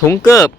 ถุงเกิบ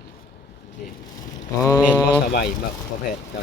อ๋อ เห็นว่าสบายมาพอแพทย์จ้ะ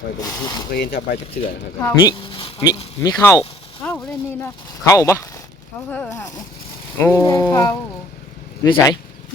คอยเป็นผู้เคยเห็นสบายจักเสือนะครับเขามีมีมีเข้าเขาเล่นนี่นะเข้าปะเขาเพ้อหักโอ้เขานี่ใส่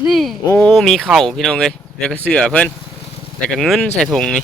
นี่โอ้มีเข่าพี่น้องเลยแล้วก็เสื้อเพิ่นแล้วก็เงินใส่ถุงนี่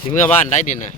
สิเมื่อบ้านได้ดิน่ะ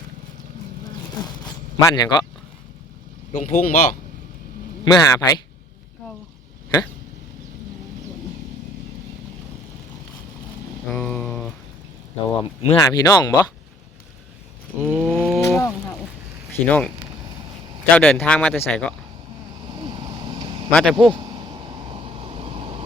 บ้านหยังก็ลงพุ่งบ่เมื่อหาไผ เขา ฮะ เออเราว่าเมื่อหาพี่น้องบ่โอ้น้องเขาพี่น้อง เจ้าเดินทางมาแต่ไสก็ มาแต่ผู้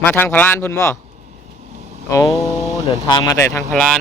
มาทางพารานพุ่นบ่โอ้เดินทางมาแต่ทางพาราน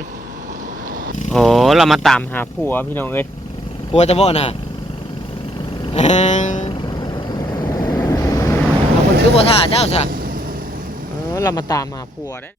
โอ้เรามาตามหาผัวพี่น้องเอ้ยกลัวจะบ่น่ะเอ้อเอาคนคือบ่ท่าเจ้าซะเออเรามาตามหาผัวได้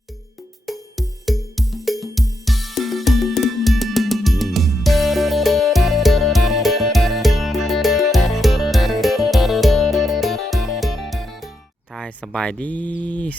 ายสบายดี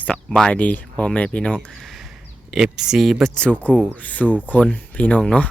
สบายดีพ่อแม่พี่น้อง FC บัดสู่คู่สู่คนพี่น้องเนาะ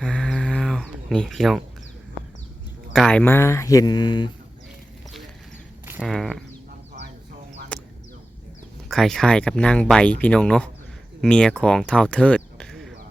อ้าวนี่พี่น้องกายมาเห็นอ่าคล้ายๆกับนางใบพี่น้องเนาะเมียของเท่าเทิด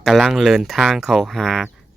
กำลังเดินทางเขาหา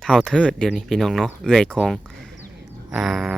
เท่าเทิดเดี๋ยวนี้พี่น้องเนาะเอื้อยของอ่า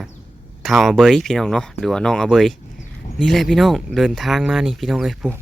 เท่าอเบยพี่น้องเนาะหรือว่าน้องอเบย นี่แหละพี่น้องเดินทางมานี่พี่น้องเอ้ยผู้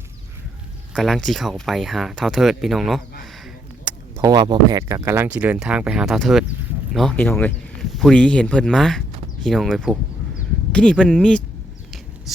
กำลังจีเข้าไปหาเท่าเทิดพี่น้องเนาะเพราะว่าพอแพทย์กับกำลังจะเดินทางไปหาเท่าเทิดเนาะพี่น้องเอ้ยผู้ดีเห็นเพิ่นมาพี่น้องเอ้ยผู้กินนี่เพิ่นมี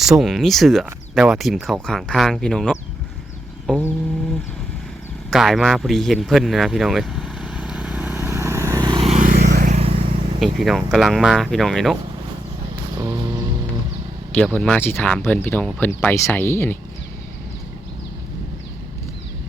ส่งมีเสือแต่ว่าถิ่มเข่าข้างทางพี่น้องเนาะโอ้กายมาพอดีเห็นเพิ่นนะพี่น้องเอ้ยนี่พี่น้องกำลังมาพี่น้องไอ้เนาะ เดี๋ยวเพิ่นมาสิถามเพิ่นพี่น้องเพิ่นไปไสอันนี้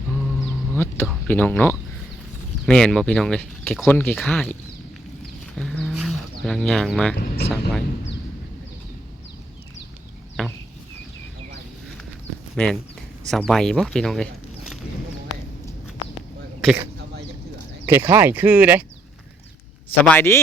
โอ้ตัวพี่น้องเนาะแม่นบ่พี่น้องเอ้ยแกคนแกค่ายอ้าวกำลังย่างมาสามไว้เอาแม่นสาวใบบ่พี่น้องเอ้ยแกแกค่ายคือเด้สบายดี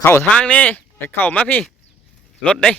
เข้าทางนี่เข้ามาพี่ รถเด้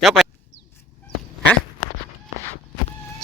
เจ้าไปฮะ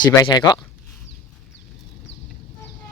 สิไปใช่ก็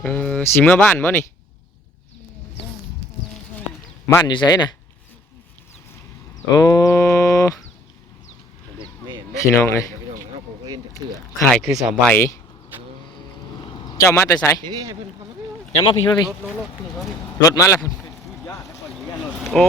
เออสีเมื่อบ้านบ่นี่บ้านอยู่ไสน่ะโอ้พี่น้องเอ้ยขายคือสาวใบเจ้ามาแต่ไสยังมาพี่มาพี่รถมาแล้วพุ่นโอ้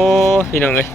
พี่น้องเอ้ย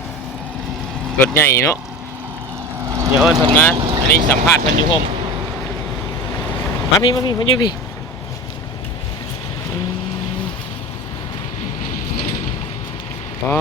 รถใหญ่เนาะ เดี๋ยวเอิ้นเพิ่นมาอันนี้สัมภาษณ์เพิ่นอยู่ห่มมาพี่มาพี่มาอยู่พี่อืมอ๋อ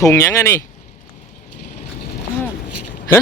ถุงหยังอันนี้ฮะ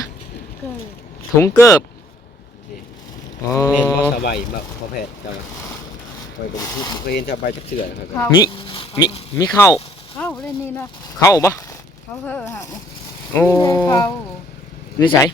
เกิดถุงเกิบอ๋อเห็นว่าสบายมาพอแพทย์จ้ะคอยเป็นผู้เคยเห็นสบายจักเสือนะครับเขามีมีมีเข้าเขาเล่นนี่นะเข้าปะเขาเพ้อหักโอ้เขานี่ใส่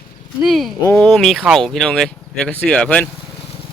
นี่โอ้ มีเข่าพี่น้องเลยแล้วก็เสื้อเพิ่น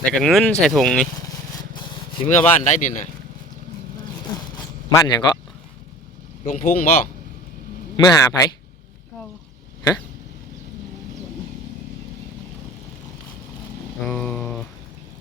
แล้วก็เงินใส่ถุงนี่สิเมื่อบ้านได้ดิน่ะบ้านหยังก็ลงพุ่งบ่เมื่อหาไผเขาฮะเออ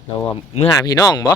เราว่าเมื่อหาพี่น้องบ่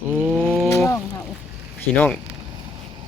โอ้น้องเขาพี่น้อง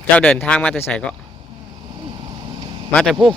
เจ้าเดินทางมาแต่ไสก็ มาแต่ผู้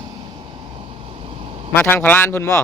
มาทางพารานพุ่นบ่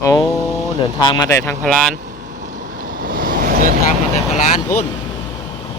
โอ้เดินทางมาแต่ทางพาราน เดินทางมาแต่พลานพุ่น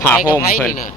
ผ่าโฮมไปกับไผเพิ่นนี่น่ะ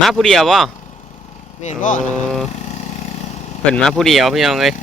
มาผู้เดียวบ่แม่นบ่เอน่ะอเพิ่นมาผู้เดียวพี่น้องเอ้ย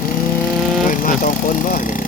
อืแม่นมมาสองคนบ่เนี่ย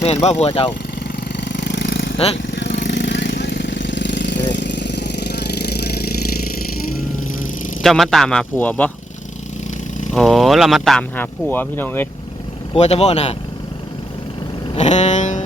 แม่นบ่ผัวเจ้าฮะเออ เจ้ามาตามหาผัวบ่โอ้เรามาตามหาผัวพี่น้องเอ้ยผัวจะบ่น่ะเอ้อ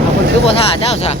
เอาคนคือบ่ท่าเจ้าซะ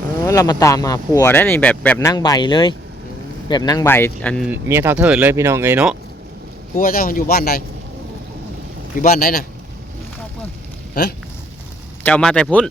เออเรามาตามหาผัวได้ในแบบแบบนั่งใบเลย แบบนั่งใบอันเมียเท่าเทิดเลยพี่น้องเอ้ยเนาะครัวเจ้าอยู่บ้านใดอยู่บ้านใดน่ะก็เพิ่นเจ้ามาแต่พุ่น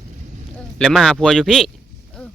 เออแล้วมาหาผัวอยู่พี่เออ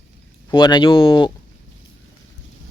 ผัวน่ะอยู่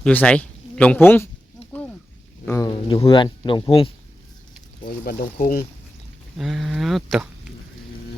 อยู่ไสหลวงพุงลูกกุ้งเอออยู่เฮือนหลวงพุงโอ้ยอยู่บ้านดงพุงอ้าวตัว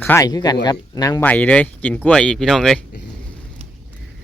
ค่ายคือกันครับนางใบเลยกินกล้วยอีกพี่น้องเอ้ย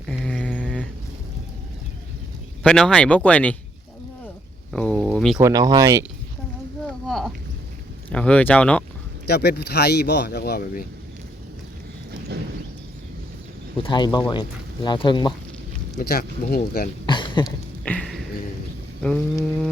เออเพิ่นเอาให้บ่กล้วยนี่เจ้าเฮ้อโอ้มีคนเอาให้ เจ้าเฮ้อก็เอาเฮ้อเจ้าเนาะเจ้าเป็นผู้ไทยบ่เจ้าก็ว่าแบบนี้ผู้ไทยบ่บ่เอ็นลาวเทิงบ่ มาจากบ่ฮู้กันอืมเออ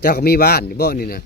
เจ้าก็มีบ้านนี่บ่นี่น่ะ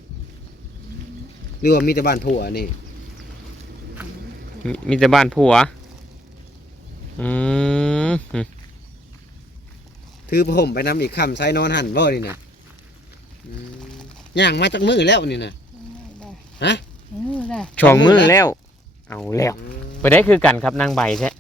หรือว่ามีแต่บ้านผัวนี่มีมีแต่บ้านผัว อืมถือผ้าห่มไปนำอีกค่ำใส่นอนหั่นบ่นี่น่ะอืมย่างมาจากมือแล้วนี่น่ะฮะ มือได้ช่องมือแล้ว เอาแล้ว ไปได้คือกันครับนางใบแท้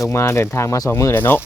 ลงมาเดินทางมาสองมือแล้วเนาะ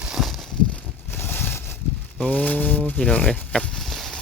โอ้พี่น้องเอ้ยกับ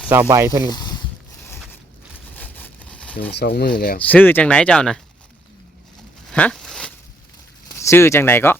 สาวใบเพิ่นอยู่สองมือแล้วซื้อจังไหนเจ้านะฮะซื้อจังไหนก็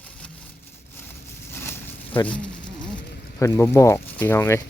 เพิ่นเพิ่นบ่บอกพี่น้องเอ้ย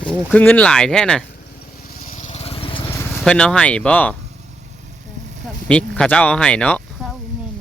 โอ้คือเงินหลายแท้น่ะเพิ่นเอาให้บ่มีเข้าเจ้าเอาให้เนาะเข้าเน้น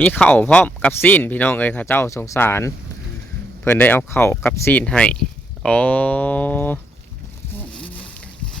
มีเข่าวพร้อมกับซีนพี่น้องเอ้ยข้าเจ้าสงสารเพิ่นได้เอาเข่าวกับซีนให้อ๋อ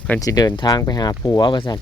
เพิ่นสิเดินทางไปหาผัวว่าซั่น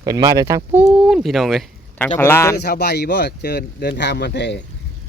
เพิ่นมาแต่ทางปูนพี่น้องเอ้ยทางเจ้าพบ่ลานเจอชาวใบบ่เจอเดินทางมาแต่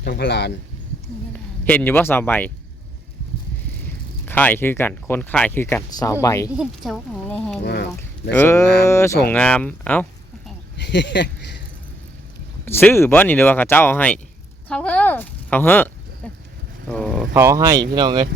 ทางพลาน เห็นอยู่ว่าสาวใบข่ายคือกัน คนข่ายคือกันสาวใบเห็นโจ๊กในเห็นเนาะได้เอส่งงานอส่งงามเอ้าซื้อบ่นี่หรือว่าข้าเจ้าเอาให้ เขาเฮ้อเขาเฮ้อ โอ้เขาเอาให้พี่น้องเอ้ย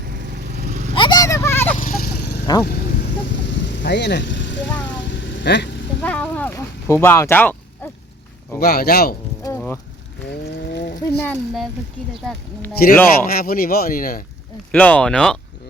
ไผอะน่ะ จะบ้าฮะ จะบ้าครับผู้บ่าวเจ้าผู้บ่าวเจ้า โอ้ โอ้เพื่อนนั่นเลยเมื่อกี้ได้ตัดมันได้สิเดินหล่อทางมาหาผู้นี้บ่นี่น่ะหล่อเนาะอื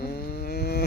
ม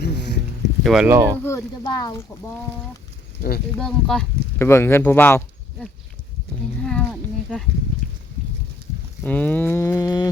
หรือว่าหล่อเพื่อนจะบ้าขอบอเออ ไปเบิ่งก่อนไปเบิ่งเพื่อนผู้บ่าวไปห้าวันนี้ก็อืม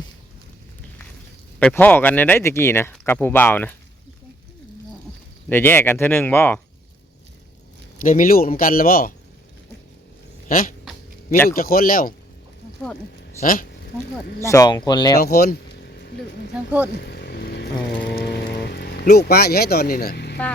ไปพ่อกันในได้ตะกี้นะกับผู้บ่าวนะเดี๋ยวแยกกันเท่านึงบ่ได้มีลูกนํกันแล้วบ่ฮะมีลูกจักคนแล้วทั้งคนฮะทั้งคนละสองคนแล้วสองคนดึกทั้งคนโอ้ลูกป้าอยู่ให้ตอนนี้น่ะป้า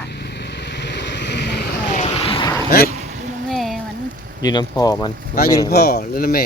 ฮะดูแม่มันอยู่น้ำพ่อมันป้าอยู่กับพ่อแล้วนะแม่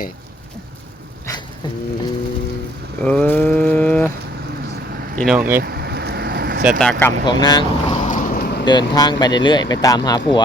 อืมเออ พี่น้องเอ้ยชะตากรรมของนาง เดินทางไปเรื่อยๆไปตามหาผัว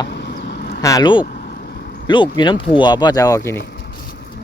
หาลูก ลูกอยู่น้ำผัวบ่จะออกกินนี่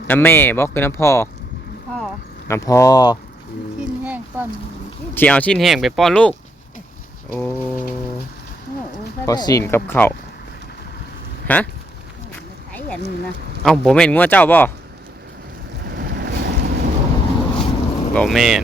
น้ำแม่บ่คือน้ำพ่อพ่อน้ำพ่อกินแห้งก้อนที่เอาชิ้นแห้งไปป้อนลูก โอ้พอสินกับเขาวใช้อันนี้นะเอ้าบ่แม่นงัวเจ้าบ่บ่แม่น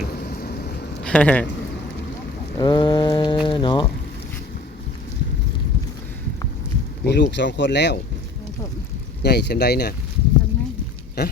เออเนาะมีลูกสองคนแล้วผมใหญ่ชันใดน่ะทำไงฮะ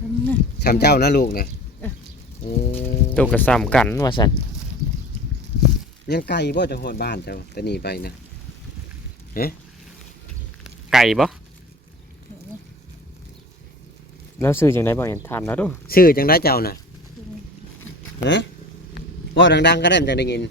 ทำไงสามเจ้านะลูกน่ะเออโอ้ตัวกระซ้ำกันว่าซั่นยังไกลบ่จะหอดบ้านเจ้าแต่นี่ไปนะไก่บ่แล้วซื้อจังไดบ่เห็นถามแล้วเดูชื่อจังได้เจ้าน่ะฮะ ว่าดังๆก็ได้มันจังได้ยิน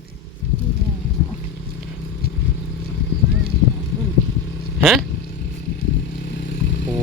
โอ้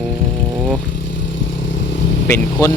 เป็นคน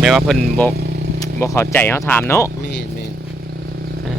แม้ว่าเพิ่นบ่บ่เข้าใจเฮาถามเนาะแม่นแม่นอ่า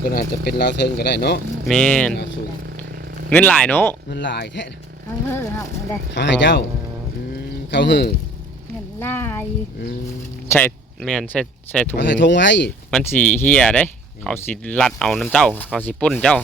ก็น่าจะเป็นลาวเทิงก็ได้เนาะแม่นลาวสูงเงินหลายเนาะเงินหลายแท้น่ะเขาเฮ้อเขาไม่ได้เขาให้เจ้าอืมเขาหือเงินลายอืมใช่ แม่นใช่ใช่ถุงเขาใส่ทงไว้มันสีเฮียเด้ เขาสิลัดเอาน้ำเจ้า เขาสิปุ้นเจ้า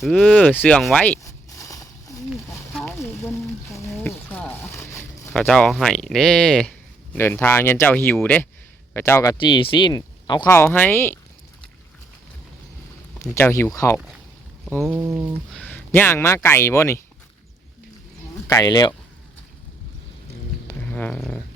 เออเสื่องไว้นี่กับเขาอยู่บนเขาก็เขาเจ้าเอาให้เด้เดินทางยันเจ้าหิวเด้เขาเจ้ากับจี้ซีนเอาเข้าวให้เจ้าหิวข้าวโอ้ย่างมาไก่บ่นี่ ไก่แล้วอ่า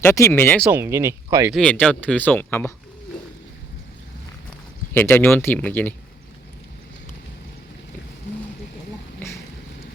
เจ้าทิมเห็นยังส่งยี่นี่ข่อยคือเห็นเจ้าถือส่งครับบ่เห็นเจ้าโยนทิมเมื่อกี้นี่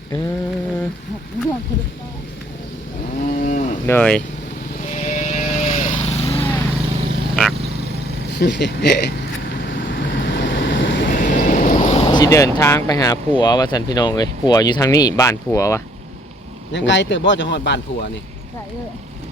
เออเรื่องคือเลยสิเดินทางไปหาผัวว่าสันพี่น้องเอ้ยผัวอยู่ทางนี้บ้านผัววะยังไกลเติบบ่จะฮอดบ้านผัวนี่ไก่เอ้ย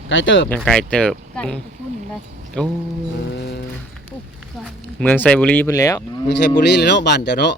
ไกลเติบยังไกลเติบไก่อืมตะพุ่นเลยโอ้เออปุ๊บไก่เมืองไซบุรีเพิ่นแล้วมึงใช้บุรีเลยเนาะบ้านเจ้าเนาะ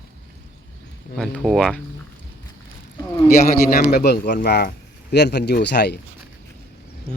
บ้านผัวเดี๋ยวเฮาสินำไปเบิ่งก่อนว่าเพื่อนเพิ่นอยู่ใส่อื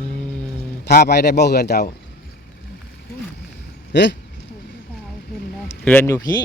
มพาไปได้บ่เพื่อนเจ้าพุ่นข้าวพุ่นเลยเพื่อนอยู่พี่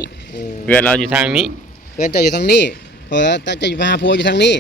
เพื่อนเราอยู่ทางนี้ เพื่อนเจ้าอยู่ทางนี้เพราะว่าเจ้าอยู่ไปหาผัวอยู่ทางนี้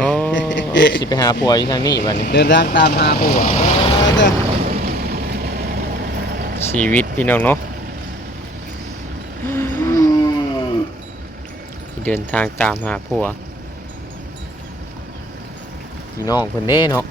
อ๋อสิไปหาผัวอยู่ทางนี้บัดนี้ เดินทางตามหาผัวเอาเถอะชีวิตพี่น้องเนาะที่เดินทางตามหาผัว พี่น้องเพิ่นเด้เนาะ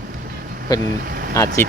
เพิ่นอาจสิ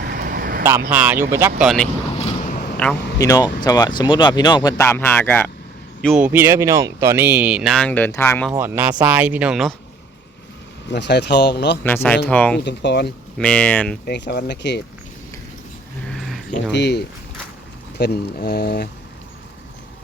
ตามหาอยู่ประจักตอนนี้ เอาพี่น้องสมมติสมมุติว่าพี่น้องเพิ่นตามหากะอยู่พี่เด้อพี่น้อง ตอนนี้นางเดินทางมาฮอดนาทรายพี่น้องเนาะ นาสายทองเนาะนาสายทองเมือุทุมพรแมนแขวงสะวรรณเขตพี่น้องที่เพิ่นเอ่อ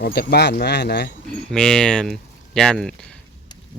ออกจากบ้านมานะแมนย่าน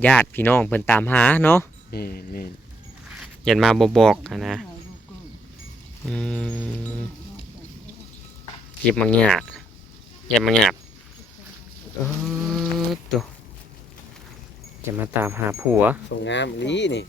ญาติพี่น้องเพิ่นตามหาเนาะนี่นี่ยันมาบบอกหั้นนะอืมเก็บมังหยาเก็บมังหยาบเออตัว จะมาตามหาผัว ส่งงามอีหลีนี่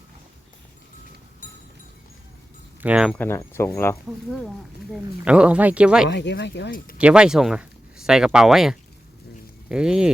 งามขนาดส่งเราพุ่นเรื่องเดินเออเอาไว้เก็บไว้เก็บไว้เก็บไว้เก็บไว้ส่งอะ ใส่กระเป๋าไว้อะอืมเอ้ย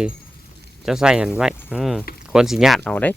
เจ้าใส่หันไว้ อืมคนสิญาติเอาได้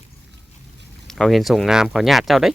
เขาเห็นส่งงามเขาญาติเจ้าได้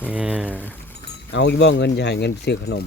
เนี่ยเอาอยู่บ่เงินจะให้เงินไปซื้อขนม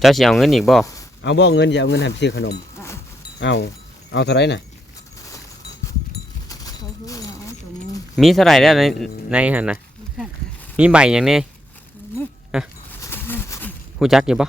เจ้าสิเอาเงินอีกบ่เอาบ่เงินจะเอาเงินให้ไปซื้อขนม เอาเอาเท่าไหรน่ะ เขาคือเอาตรงนี้มีเท่าไหร่แล้วในในหันนะมีใบอย่างนี้นี่หูจักอยู่บ่เอ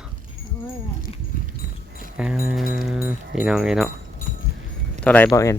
าไว้อ่าพี่น้องไงเนาะเท่าไหร่บ่เอ็น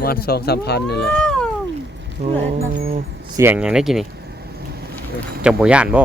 มอนสองสามพันนี่แหละโอ้เสียงอย่างได้กินนี่เจับ่ย่านบ่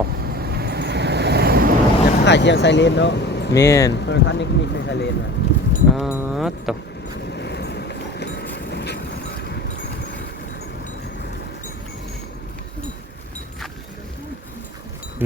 จะขายเชียงไซเลนเนาะ แม่นธนาคารนี้ก็มีเชียงไซเลนนะอ๋อตก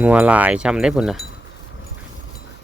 งัวหลายช่ำได้พุ่นน่ะ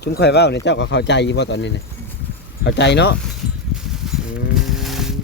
ชุมข่อยเว่าเนี่ยเจ้าก็เข้าใจอยู่บ่ตอนนี้เนี่ยเข้าใจเนาะอืม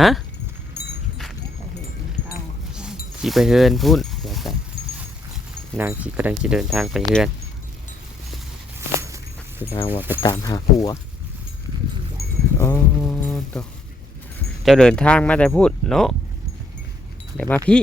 ฮะเอาสิไปเฮือนพุ่นเดี๋ยวจ้ะนางสิกำลังจะเดินทางไปเฮือน คือนางว่าไปตามหาผัวอ๋อตกเจ้าเดินทางมาแต่พูดเนาะเดี๋ยวมาพี่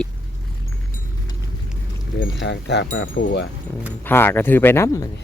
เดินทางตามมาผัวอืมผ่ากระถือไปน้ำอันนี้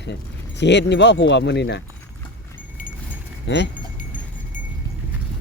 สิเฮ็ดนี่บ่ผัวมื้อนี้น่ะเอ๊ะ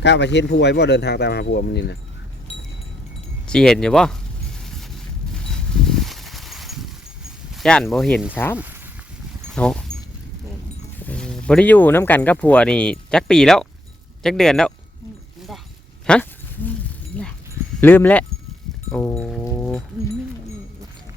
กล้ามาเฮ็ดผัวไว้บ่เดินทางตามหาผัวมื้อนี้น่ะสิเห็นอยู่บ่ย่านบ่เห็นซ้ำเนาะเออ บ่ได้อยู่น้ำกันกับผัวนี่จักปีแล้ว จักเดือนแล้วได้ฮะได้ลืมแล้วโอ้อืม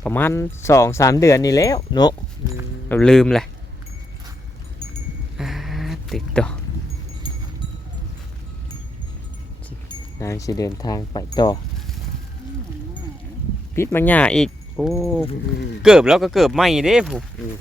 ประมาณสองสามเดือนนี่แล้วเนาะเราลืมเลยอ่าติดต่อนางสิเดินทางไปต่อปิดมังหยาอีก โอ้ เกิบแล้วก็เกิบไม่เด้ผู้อืม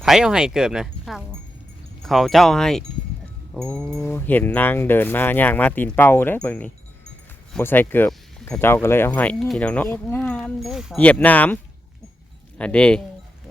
ไผเอาให้เกิบนะเข้า เขาเจ้าให้ โอ้เห็นนางเดินมาย่างมาตีนเป้าเด้เบิ่งนี่บ่ใส่เกิบเขาเจ้าก็เลยเอาให้พี่น้องเนาะเหยียบงามเด้อเหยียบน้ำอะเด้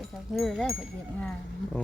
เขาคือได้เขาเหยียบงามโอ้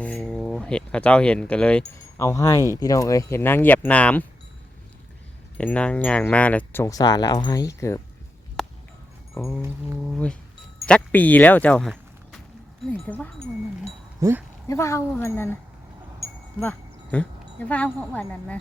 เห็นเขาเจ้าเห็นก็เลย เอาให้พี่น้องเอ้ยเห็นนางเหยียบน้ำเห็นนางย่างมาแล้วสงสารแล้วเอาให้เกือบโอ้ยจักปีแล้วเจ้าฮะนี่จะว่าวันนั้นนะฮะจะว่าเอาวันนั้นนะ บ่ฮะ จะว่าเอาของวันนั้นนะ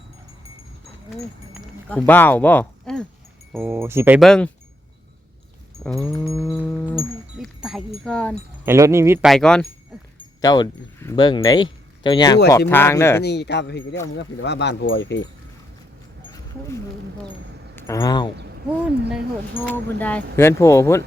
เออก็ผู้บ่าวบ่เออโอ้สิไปเบิ่งเออบิดไปก่อนให้รถนี่วิทย์ไปก่อน เจ้าเบิ่งเด้เจ้าย่างขอบทางเด้อนี่กลับไปพี่ก็เดี๋ยวมึงก็ผิดว่าบ้านผัวอยู่พี่พูนพูนโพอ้าวพูนเลยโหดโพบนไดเพื่อนโผล่พุ่น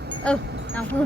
ตามพูน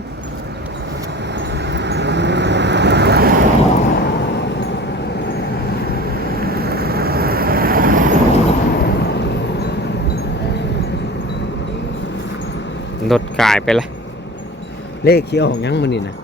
รถกายไปละเลขที่ออกยังมันนี่นะ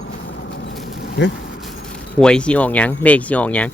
หวยสิออกหยังเลขสิออกหยัง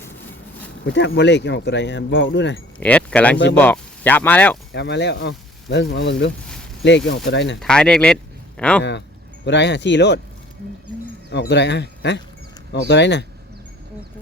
รู้จักบ่เลขที่ออกตัวใดอะบอกด้วยนะเอ็ดกำลังสิบอกจับมาแล้วกลับมาแล้วเอาเบิ่งมาเบิ่งดูเลขที่ออกตัวใดน่ะท้ายเลขเล็ดเอ้าอ้าวตัวใดฮะชี้โลดออกตัวใดอะฮะออกตัวใดน่ะ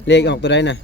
เลขออกตัวใดน่ะ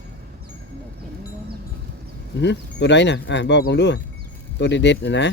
อือหือตัวใดน่ะอะบอกบังดูตัวเด็ดๆน่ะนะ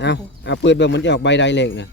เอาเอาเปิดเบิ่งมันจะออกใบใดเลขน่ะ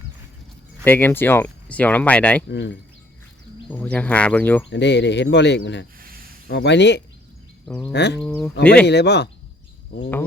เลขเอ็มสิออกสิออกน้ำใบใดอืมโอ้ยังหาเบิ่งอยู่อันเด้เด้เห็นบ่เลขมันน่ะออกใบนี้โอ้ฮะ ออกนี่ใบดินี้เลยบ่โอ้อ๋อ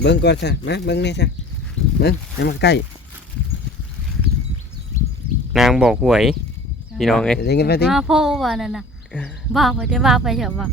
เบิ่งก่อนซะมาเบิ่งนี่ซะเบิ่งให้มาใกล้นางบอกหวย พี่น้องเอ้ยเดี๋ยวเงินไปติมาโพวันนั้นนะว่าไปจะว่าไปเถอะว่า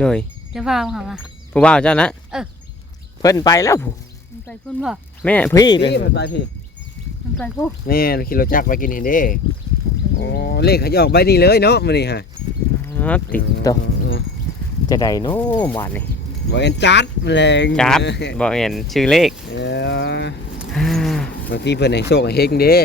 โดยจะว่าเขามาผู้บ่าวเจ้านะเออ เพิ่นไปแล้วผู้มัน ไปพุ่นบ่แม่พี่เป็น พี่มันไปพี่มันไปพุ่นแม่ขี่รถจักรไปกินเห็นเด้โอ้เลขเขาจะออกใบนี้เลยเนาะมื้อนี้ฮะอ๋อติดต่อจะได้โน้บาดนี่บ่เอ็นจัดแรงจับบ่เห็นชื่อเลขเออบางทีเพิ่นให้โชคให้เฮงเด้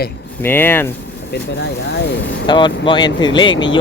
แม่นเป็นไปได้ได้ถ้าบ่เห็นถือเลขนี่โย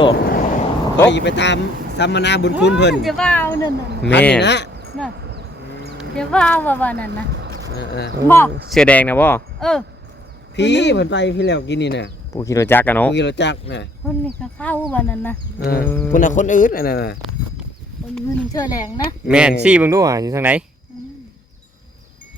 ไปไปตามสัมมนาบุญคุณเพิ่นจะว่าเอานั่นน่ะแม่อันนี้นะน่ะจะว่าว่าวันนั้นนะ เออเออบอกเสื้อแดงนะบ่เออพี่เพิ่นไปพี่แล้วกินนี่น่ะผู้ขี่รถจักรกันเนาะขี่รถจักรน่ะคนนี้ก็เข้าวันนั้นนะเออคนน่ะคนอื่นอันนั้นน่ะ คนมือหนึ่งเชื่อแรงนะแม่นซี่เบิ่งดูอะอยู่ทางไหน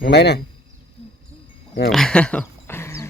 ทางไหนน่ะเอ้า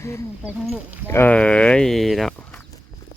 เพื่อนไปทางเหนือเอ้ยเนาะ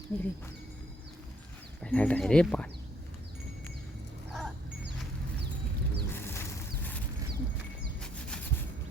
นี่ดิไปทางไหนเด้บาด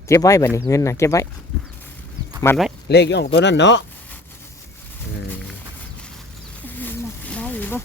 เก็บไว้บัดนี้เงินน่ะเก็บไว้ มัดไว้ เลขที่ออกตัวนั้นเนาะอืมได้อยู่บ่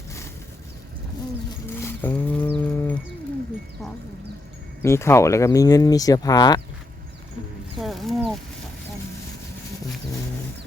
เออเขามีเข่าวแล้วก็มีเงินมีเสื้อผ้าเสือหมกอัน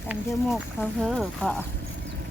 อันเชื่อหมกเขาเธอก็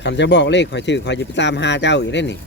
คำจะบอกเลขข่อยชื่อข่อยจะไปตามหาเจ้าอีกได้นี่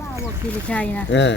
บ้าบอกกิริชัยนะเออ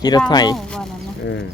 ขี่รถไถวันนั้นนะเออ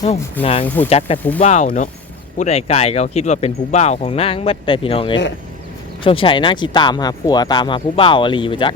เอ้านางผู้จักแต่ผู้บ่าวเนาะผู้ใดกายก็คิดว่าเป็นผู้บ่าวของนางเบิดแต่พี่น้องเอ้ยช่วงชัยนางสิตามหาผัวตามหาผู้บ่าวอหลีบ่จัก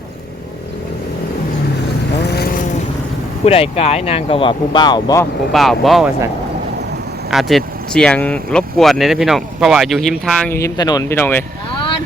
เอ้าผู้ใดกายนางก็ว่าผู้บ่าวบ่ผู้บ่าวบ่ว่าซั่นอาจจะเสียงรบกวนเนี่ยนะพี่น้องเพราะว่าอยู่หิมทางอยู่หิมถนนพี่น้องเอ้ยนอน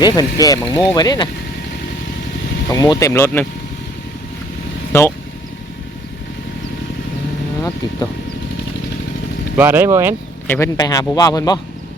นี่เพิ่นแก้บังโมไปเด้นะ บังโมเต็มรถหนึงโตะอ่าติดตัวว่าได้บ่เอ็นให้เพิ่นไปหาผู้บ่าวเพิ่นบ่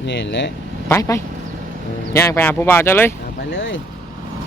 นี่แหละไปไปเออย่างไปหาผู้บ่าวเจ้าเลยเอาไปเลย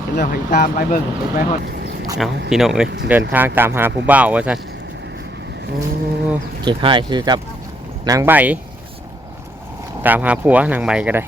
เดี๋ยวเราให้ตามไปเบิ่งไปไปฮอดเอาพี่น้องเอ้ยเดินทางตามหาผู้บ่าวว่าซั่นโอ้เกี่ค่ายคือกับนางใบตามหาผัวนางใบก็ได้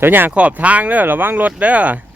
ตัวอย่างขอบทางเด้อระวังรถเด้ออ้าวพุ่น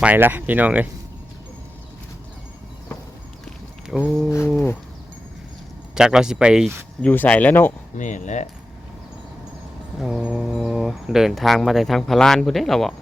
ไปละพี่น้องเอ้ยโอ้จากเราสิไปอยู่ใส่แล้วเนาะนี่แหละโอ้เดินทางมาแต่ทางพารานพุ่นเด้เราบอก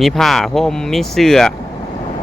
มีผ้าห่มมีเสื้อ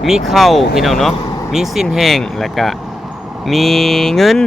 มีเข้าวพี่น้องเนาะมีสิ้นแห้งแล้วก็มีเงิน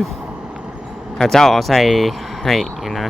ข้าเจ้าเอาใส่ให้นะ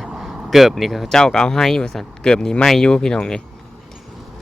เกิบนี่ข้าเจ้าก็เอาให้ว่าสันเกิบนี่ไม่อยู่พี่น้องเลย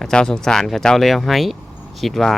ข้าเจ้าสงสารข้าเจ้าเลยเอาให้ คิดว่า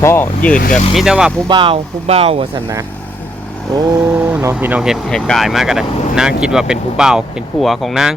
พ่อยืนกับมิแต่ว่าผู้เบาผู้เบาวว่าสันนะโอ้เนาะพี่น้องเห็นเหตุกายมากกันเลยนางคิดว่าเป็นผู้เบาเป็นผัวของนาง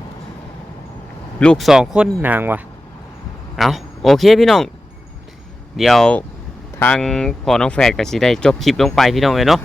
ลูกสองคนนางว่ะเอาโอเคพี่น้อง เดี๋ยวทางพ่อน้องแฝดก็สิได้จบคลิปลงไปพี่น้องเลยเนาะ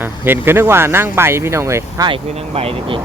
อะเห็นก็นึกว่านั่งใบพี่น้องเลยใช่คือนั่งใบตะกี้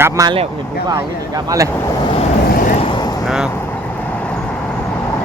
กลับมาแล้วเห็นผู้บ่าวนี่กลับมาเลยอ้าว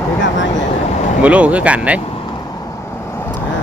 ไม่กล้ามาอีกเลยนะบุรูคือกันเด้ยอ่า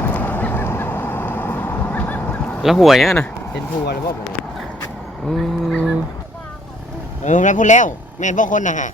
แล้วหัวยังไงนะเห็นผัวแล้วบ่ผมอือเออแล้วพูดแล้วแม่นบ่คนนะฮะ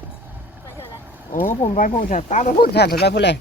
โอ้ผมไปพูดฉันตามไปพูดฉันผมไปพูดเลย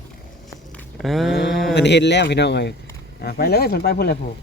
อ่ามันเห็นแล้วพี่น้องเอ้ยอะไปเลยผมไปพูดเลยผม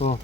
ผม